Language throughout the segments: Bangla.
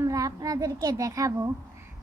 আমরা আপনাদেরকে দেখাবো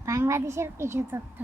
বাংলাদেশের কিছু তথ্য।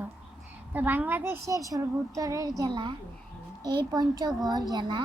তো বাংলাদেশের সর্বোত্তরের জেলা এই পঞ্চগড় জেলা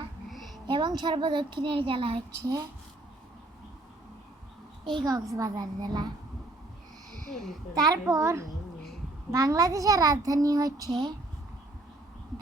এবং সর্বদক্ষিণের জেলা হচ্ছে এই কক্সবাজার জেলা। তারপর বাংলাদেশের রাজধানী হচ্ছে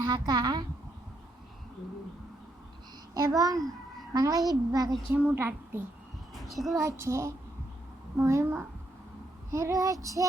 ঢাকা এবং বাংলাদেশের বিভাগ হচ্ছে মোট আটটি সেগুলো হচ্ছে মহিমা হচ্ছে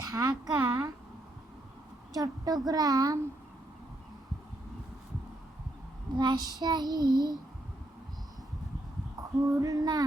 ঢাকা চট্টগ্রাম রাজশাহী খুলনা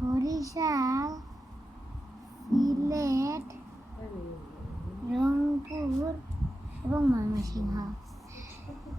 বরিশাল সিলেট রংপুর এবং ময়মনসিংহ।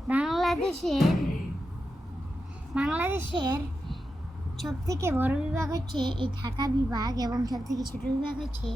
বাংলাদেশের বাংলাদেশের সব থেকে বড় বিভাগ হচ্ছে এই ঢাকা বিভাগ এবং সব থেকে ছোট বিভাগ হচ্ছে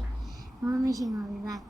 ময়মনসিংহ বিভাগ।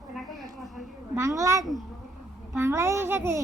বাংলা, বাংলাদেশের সাথে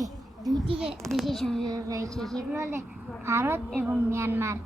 দুইটি দেশের সংযোগ রয়েছে, সেগুলো হলে ভারত এবং মিয়ানমার।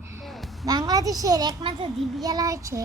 বাংলাদেশের একমাত্র দ্বীপ জেলা হচ্ছে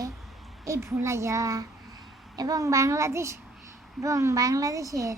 এই ভোলা জেলা এবং বাংলাদেশ, এবং বাংলাদেশের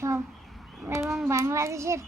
সব এবং বাংলাদেশের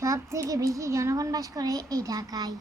সব থেকে বেশি জনগণ বাস করে এই ঢাকায়।